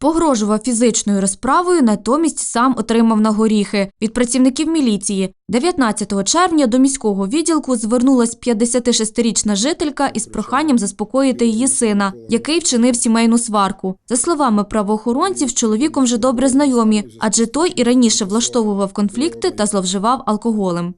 Погрожував фізичною розправою, натомість сам отримав на горіхи від працівників міліції. 19 червня до міського відділку звернулась 56-річна жителька із проханням заспокоїти її сина, який вчинив сімейну сварку. За словами правоохоронців, з чоловіком вже добре знайомі, адже той і раніше влаштовував конфлікти та зловживав алкоголем.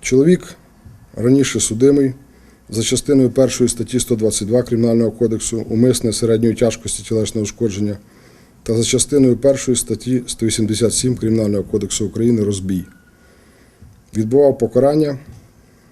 Чоловік раніше судимий за частиною першої статті 122 Кримінального кодексу умисне середньої тяжкості тілесного ушкодження та за частиною першої статті 187 Кримінального кодексу України розбій. Відбував покарання,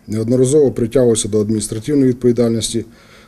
неодноразово притягувався до адміністративної відповідальності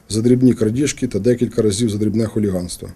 за дрібні крадіжки та декілька разів за дрібне хуліганство.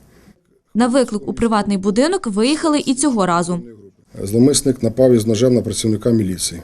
На виклик у приватний будинок виїхали і цього разу. Зловмисник напав із ножем на працівника міліції.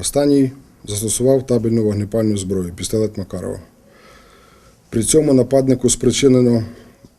Останній застосував табельну вогнепальну зброю пістолет Макарова. При цьому нападнику спричинено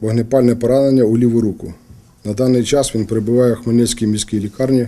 вогнепальне поранення у ліву руку. На даний час він перебуває в Хмельницькій міській лікарні.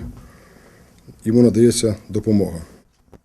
Йому надається допомога.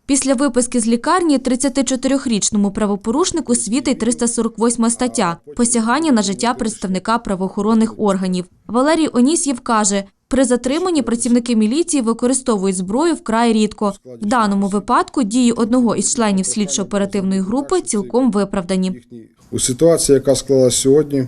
Після виписки з лікарні 34-річному правопорушнику світить 348 стаття – посягання на життя представника правоохоронних органів. Валерій Онісєв каже, при затриманні працівники міліції використовують зброю вкрай рідко. В даному випадку дії одного із членів слідчо-оперативної групи цілком виправдані. У ситуації, яка склалась сьогодні,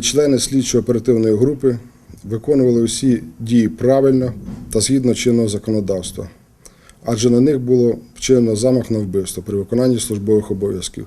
члени слідчо-оперативної групи виконували усі дії правильно та згідно чинного законодавства, адже на них було вчинено замах на вбивство при виконанні службових обов'язків.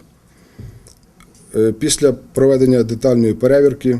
Е, Після проведення детальної перевірки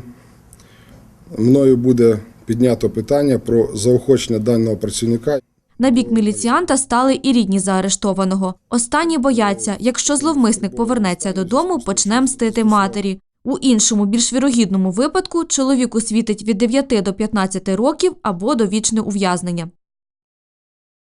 мною буде піднято питання про заохочення даного працівника На бік міліціанта стали і рідні заарештованого. Останні бояться, якщо зловмисник повернеться додому, почне мстити матері. У іншому, більш вірогідному випадку чоловіку світить від 9 до 15 років або довічне ув'язнення.